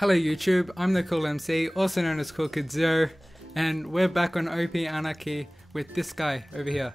Hello YouTube, I'm the Kool MC, also known as Kool Kid Zero, and we're back on OP Anarchy with this guy over here.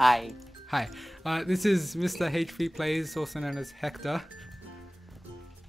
Hi. Hi, uh, this is Mr. HV Plays, also known as Hector.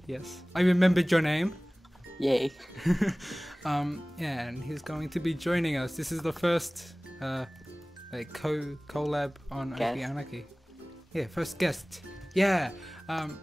Yes, I remembered your name. Yay. um, yeah, and he's going to be joining us. This is the first uh, like co collab on Guest. OP Anarchy. Yeah, first guest. Yeah. Um,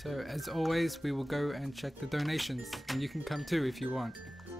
so as always, we will go and check the donations, and you can come too if you want.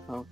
Oh.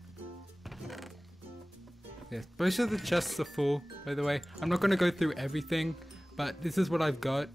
Yes, most of the chests are full, by the way. I'm not going to go through everything, but this is what I've got.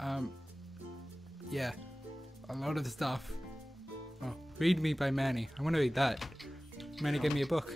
Um, yeah, a lot of stuff. Oh, Read Me by Manny. I want to read that. Manny gave me a book.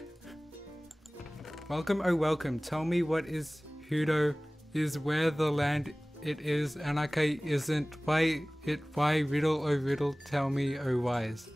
Welcome, oh welcome. Tell me what is Hudo is where the land it is Anarchy isn't. Why it why riddle oh riddle tell me oh wise.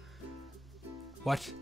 What?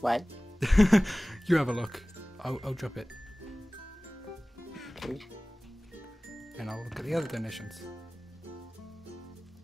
What? you have a look. I'll, I'll drop it. Okay. And I'll look at the other donations.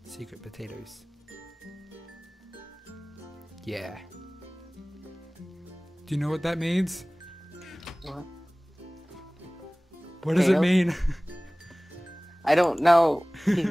Secret potatoes. Yeah. Do you know what that means? What? What does it mean? I don't know. He,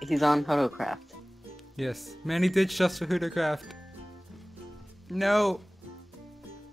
he's on Photocraft. yes. Manny ditched us for Hoodocraft. No.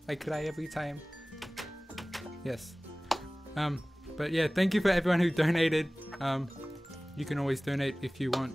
I cry every time. Yes. Um, but yeah, thank you for everyone who donated. Um, you can always donate if you want.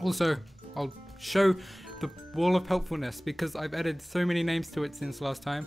Also, I'll show the wall of helpfulness because I've added so many names to it since last time.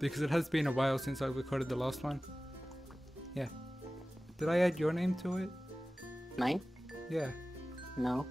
Because it has been a while since I recorded the last one. Did I add your name to it? Mine? Yeah. No.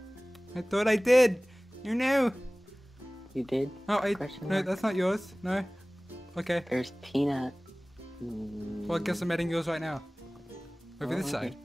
I thought I did. You knew. You did? Oh, I Question no, mark? that's not yours. No. Okay. There's Peanut. Mm, Well, I guess I'm adding yours right now. Over Oh, this okay. side.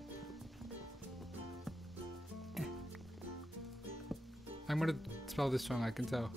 I'm gonna spell this wrong. I can tell.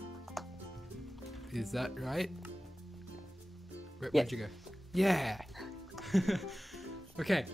Is that right? Yeah. Where'd you go? Yeah. okay.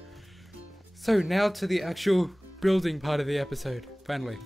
So now to the actual building part of the episode. Finally.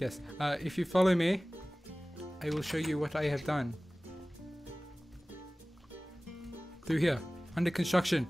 Yes. Uh, if you follow me, I will show you what I have done. Through here, under construction,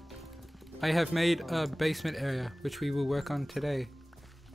I have made a basement area, which we will work on today,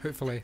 hopefully.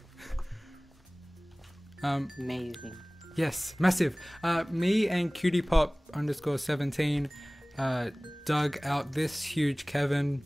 um, Amazing. yes, massive. Uh, me and Cutie Pop underscore seventeen uh, dug out this huge cavern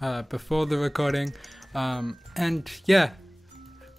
uh, before the recording, um, and yeah,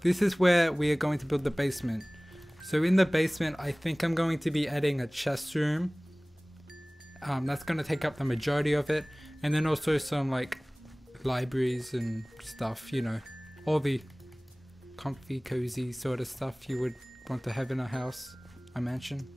this is where we are going to build the basement. So in the basement, I think I'm going to be adding a chest room. Um, that's going to take up the majority of it, and then also some like libraries and stuff. You know, all the comfy, cozy sort of stuff you would want to have in a house, a mansion.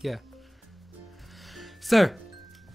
Yeah. So,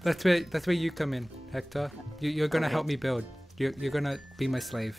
that's where that's where you come in, Hector. You, you're gonna Okay. help me build. You're, you're gonna be my slave.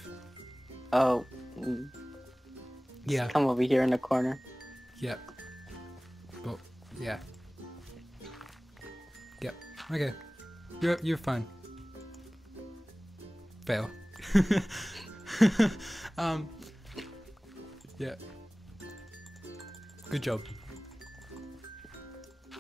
Oh. Yeah. Come over here in the corner. Yep. Well, yeah. Yep. Okay. You're you're fine. Fail. um. Yeah. Good job.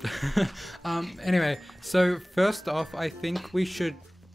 um. Anyway, so first off, I think we should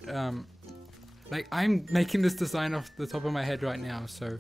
um. Like I'm making this design off the top of my head right now, so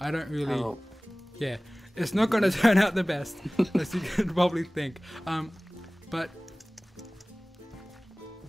I don't really. Oh. Yeah, it's not going to turn out the best, as you can probably think. Um, but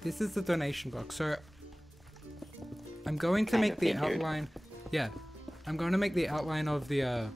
this is the donation box, so I'm going to Kinda make the figured. outline. Yeah, I'm going to make the outline of the uh,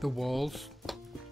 the walls.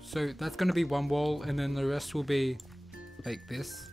So that's going to be one wall, and then the rest will be like this.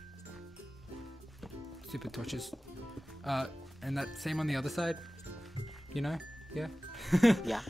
Super torches. Uh, and that same on the other side. You know? Yeah. Yeah.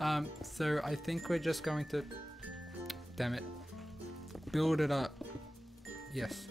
Um, so I think we're just going to, damn it, build it up. Yes,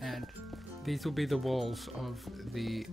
and these will be the walls of the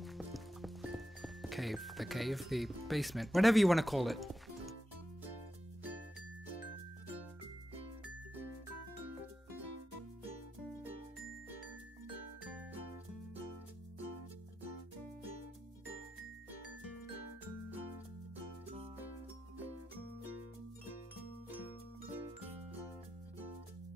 cave, the cave, the basement, whatever you want to call it.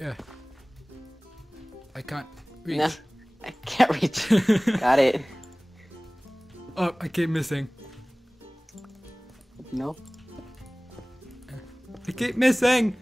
Yeah. I can't reach. No, I can't reach. Got it. oh, I keep missing. No. I keep missing.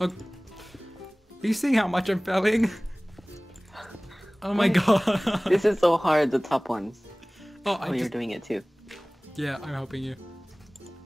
Oh, are you seeing how much I'm failing? Oh my god. This is so hard, the top ones. oh, Oh, you're just, doing it too. yeah, I'm helping you.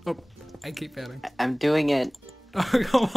Oh, I keep failing. I- I'm doing it. Oh, come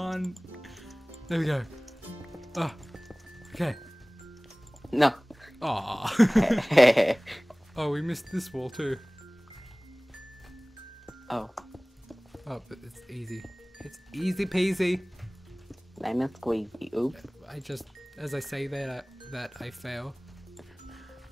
on. There we go. Oh, okay. No. Aw. oh, we missed this wall too. oh, Oh, but it's easy. It's easy peasy. lemon squeezy. Oops. I just, as I say that, that I fail.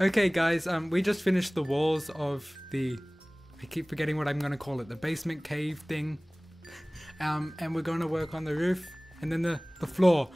Okay, guys, um, we just finished the walls of the, I keep forgetting what I'm gonna call it, the basement cave thing. Um, and we're gonna work on the roof and then the, the floor.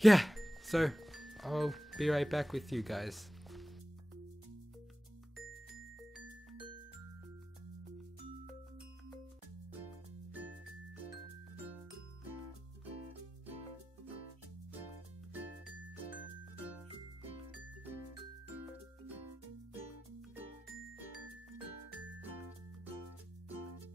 Yeah, so I'll be right back with you guys.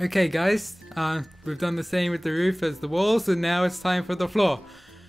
Okay, guys, uh, we've done the same with the roof as the walls, and now it's time for the floor.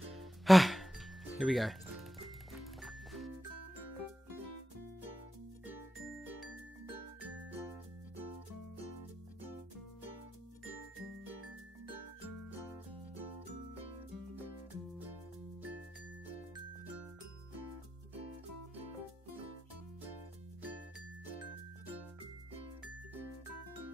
Here we go.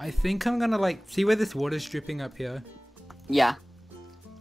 I think I'm gonna like see where this water's dripping up here. Yeah.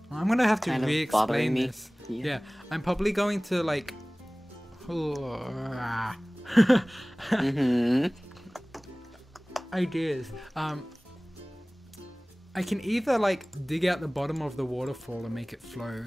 I'm gonna have to re-explain this. Yeah. Yeah, I'm probably going to like. Mm-hmm. Ideas. Um, I can either like dig out the bottom of the waterfall and make it flow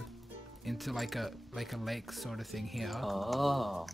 into like a like a lake sort of thing here, Oh.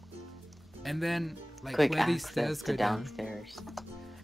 and then like Quick where these stairs go down, downstairs.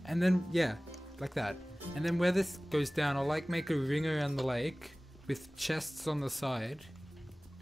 and then yeah, like that, and then where this goes down, I'll like make a ring around the lake with chests on the side.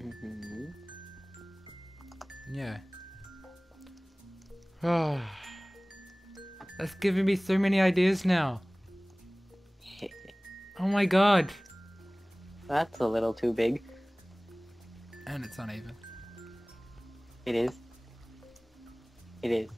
Mm-hmm. Yeah. Oh, that's giving me so many ideas now. Oh my god. That's a little too big. And it's uneven. It is. It is.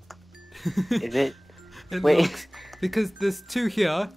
Is it? It Wait. looks because there's two here,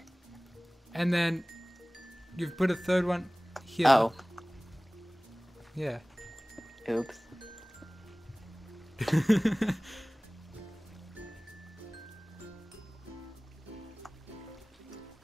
and then you've put a third one here. Oh. Yeah. Oops.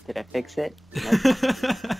Did I fix it? Nope.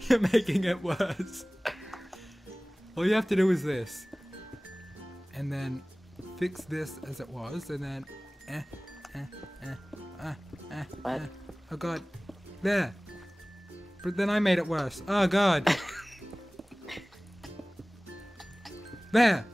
You're making it worse. All you have to do is this, and then fix this as it was, and then eh, what? Oh god. There. But then I made it worse. Oh god. there.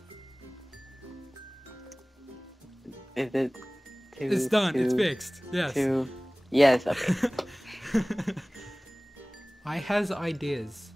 Is it two, It's done. Two, it's fixed. Yes. Two. Yes. Okay. I has ideas.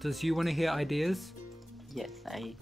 Does you want to hear ideas? Yes, I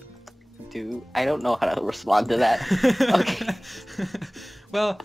do. I don't know how to respond to that. okay. well,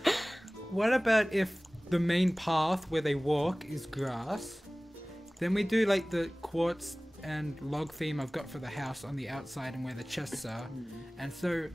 what about if the main path where they walk is grass? Then we do like the quartz and log theme I've got for the house on the outside and where the chests are. Hmm. And so,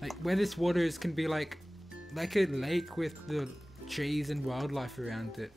like where this water is can be like, like a lake with the trees and wildlife around it.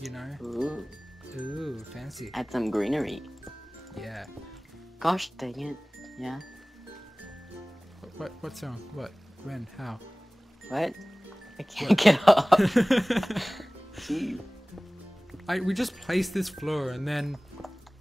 You know? Ooh, Ooh, fancy. add some greenery. Yeah. Gosh dang it. Yeah. What? What? What's wrong? What? When? How? What? I can't get up. Jeez. I we just placed this floor and then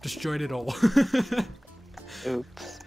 destroyed it all. Oops.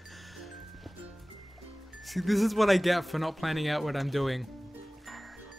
See, this is what I get for not planning out what I'm doing.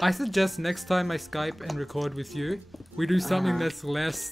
I suggest next time I Skype and record with you, we do something Uh-huh. that's less.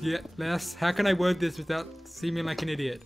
Yeah, less. How can I word this without seeming like an idiot?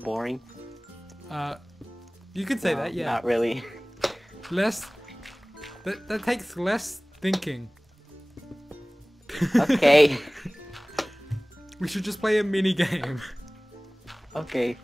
Boring. Uh, you could say No, that, yeah. Not really. Less. That that takes less thinking. Okay. We should just play a mini game. okay.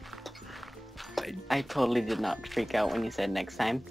I- I totally did not freak out when you said next time.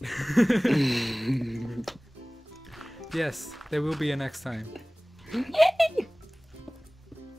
Yes, there will be a next time. Yay!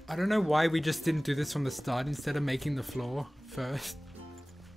I don't know why we just didn't do this from the start instead of making the floor first.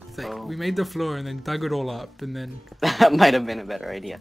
It's like Oh. we made the floor and then dug it all up and then That might have been a better idea.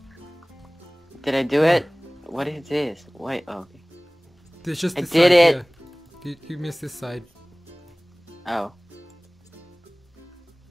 Did I do it? What is this? Wait, oh, okay. there's just I did side it. You, you missed this side. Oh.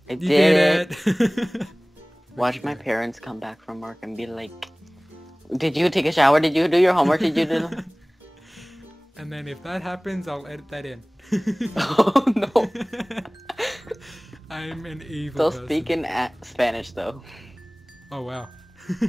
I did, did, it. it. Watch my parents come back from work and be like, Did you take a shower? Did you do your homework? Did you do and then if that happens, I'll edit that in. Oh no. I'm an evil Still speaking at Spanish though. Oh wow.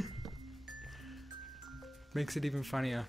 Makes it even funnier.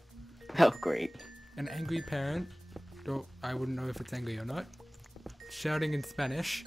Oh great. An angry parent, though I wouldn't know if it's angry or not, shouting in Spanish.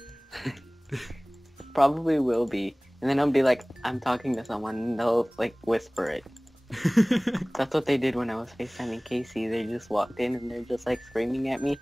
Probably will be. And then I'll be like, I'm talking to someone and they'll like whisper it. That's what they did when I was FaceTiming Casey. They just walked in and they're just like screaming at me.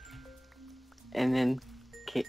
And then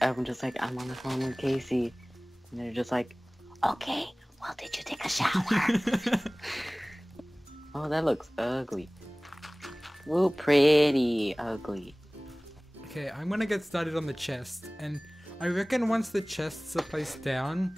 I'm just like, I'm on the phone with Casey. And they're just like, okay, well, did you take a shower? oh, that looks ugly. Ooh, pretty ugly. Okay, I'm gonna get started on the chest, and I reckon once the chests are placed down,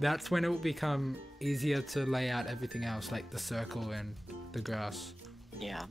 that's when it will become easier to lay out everything else, like the circle and the grass. Yeah.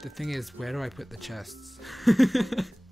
The thing is, where do I put the chests?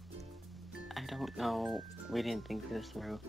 I don't know. We didn't think this through.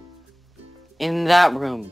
In that room.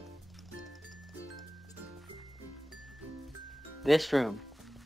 This room.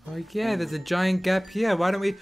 oh yeah, there's a giant gap here. Why don't we?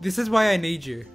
This is why I need you.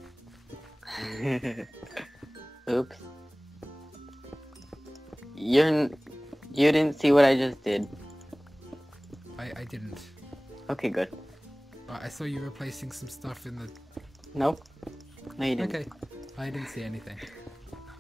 Oops. You're you didn't see what I just did. I I didn't. Okay, good. Uh, I saw you replacing some stuff in the. Nope. No, you didn't. Okay, I didn't see anything.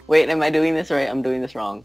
Wait, am I doing this right? I'm doing this wrong.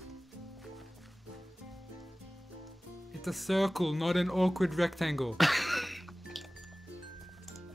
It's a circle, not an awkward rectangle.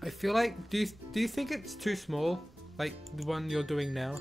I feel like do you do you think it's too small, like the one you're doing now?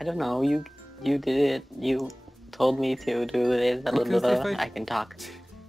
I don't know. You you did it. You told me to do this. Blah, blah, Because blah, if blah. I- I can talk.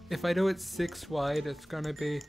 If I do it six wide, it's gonna be.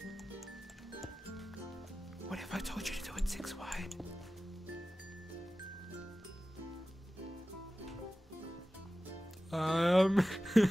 Um,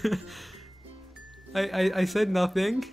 I, I I said nothing.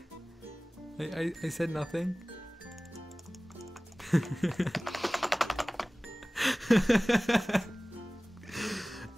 I I, I said nothing.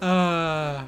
uh,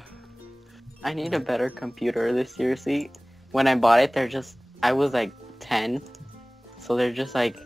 I need a better computer. This seriously. When I bought it, they're just. I was like 10, so they're just like,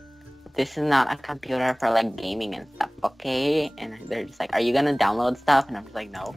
this is not a computer for like gaming and stuff, okay? And they're just like, are you gonna download stuff? And I'm just like, no.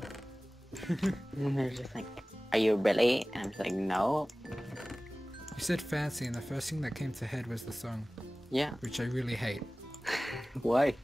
and they're just like, are you really? And I'm like, no. you said fancy, and the first thing that came to head was the song, Yeah. which I really hate. Why?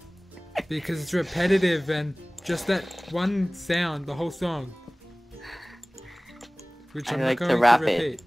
because it's repetitive and just that one sound the whole song which I I'm like not to going rap to it. repeat.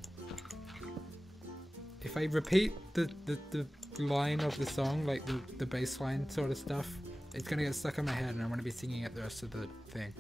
If I repeat the, the, the line of the song, like the, the bass line sort of stuff, it's gonna get stuck in my head and I'm gonna be singing it the rest of the thing.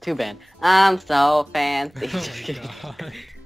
Too bad. I'm so fancy. Oh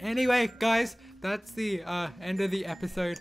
Anyway, guys, that's the uh, end of the episode.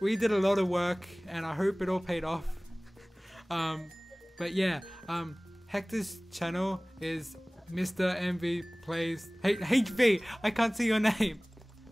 We did a lot of work, and I hope it all paid off. um, but yeah, um, Hector's channel is Mr. MV Plays H- HV. I can't see your name.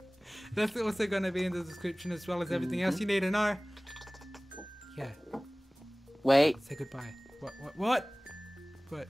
That's also gonna be in the description as well as everything else you need to know. Yeah, Wait. say goodbye. What? What? What? What?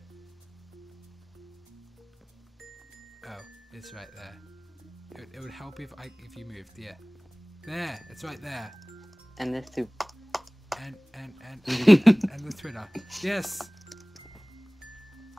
Oh, it's right there. It, would- it would help if I if you moved. Yeah, there. It's right there. And this too. And and and and, and the Twitter. Yes.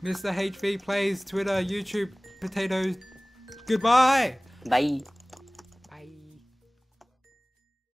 Mr. HV plays Twitter, YouTube, potatoes. Goodbye. Bye.